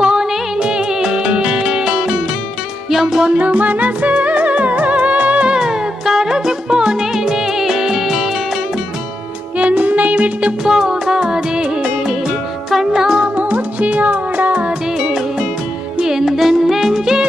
போனேனே. என் பொண்ணு மனசு கருதி போனேனே. என்னை விட்டு போகாதே கண்ணா மூச்சி ஆடாதே. எந்த நெஞ்சே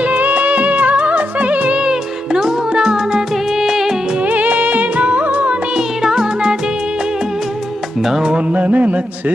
நான் ஒன்ன நினைச்சு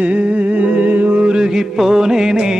உருகி போனேனே.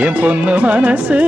என் பொண்ணு மனசு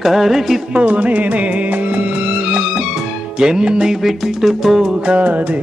கருகி போனேனே. என்னை விட்டு போகாதே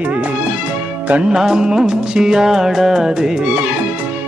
கண்ணாமூச்சி ஆடாதே.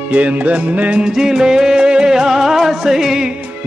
எந்த நெஞ்சிலே ஆசை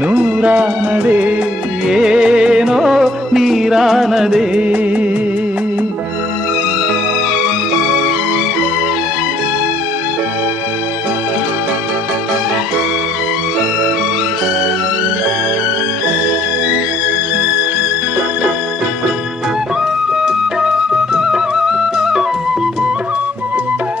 நூறானதே ஏனோ நீரானதே.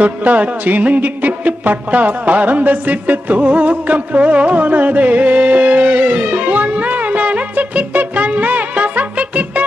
தொட்டா சினுங்கிக்கிட்டு பட்டா பறந்த சிட்டு தூக்கம் போனதே. நினைச்சுக்கிட்டு கண்ண கசக்கிக்கிட்டு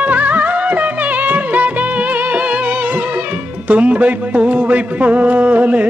தும்பை பூவை போலே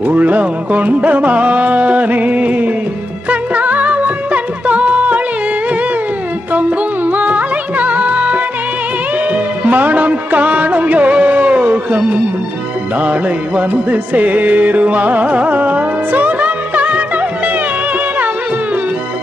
உள்ளம் கொண்டமானே மனம் காணும் யோகம் நாளை வந்து சேருமா?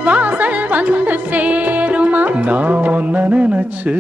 வாசல் வந்து சேருமா? நான் ஒன்ன நினைச்சு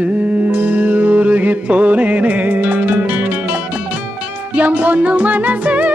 உருகி போனேனே. என் பொண்ணு மனசு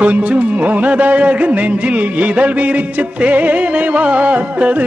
கொஞ்சம் உனதழகு நெஞ்சில் இதழ் விரிச்சு தேனை வார்த்தது.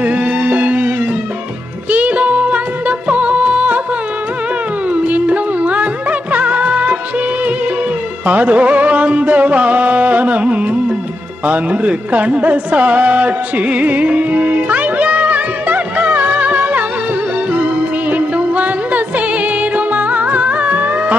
இதோ வந்து போகும் இன்னும் அந்த காட்சி. அதோ அந்த வானம் அன்று கண்ட சாட்சி.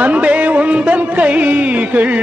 அன்பே உந்தன் கைகள்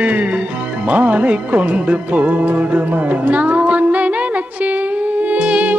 மாலை கொண்டு போடுமா? நான் ஒன்ன நினைச்சு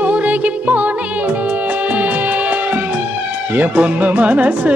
உருகி போனேனே. என் பொண்ணு மனசு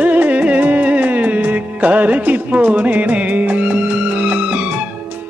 கருகி போனேனே.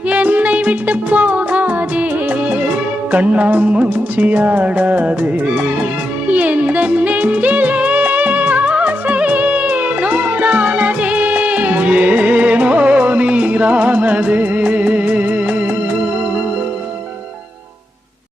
என்னை விட்டு போகாதே. கண்ணாமூச்சி ஆடாதே. எந்த நெஞ்சிலே ஆசை நூறானதே ஏனோ உயிரானதே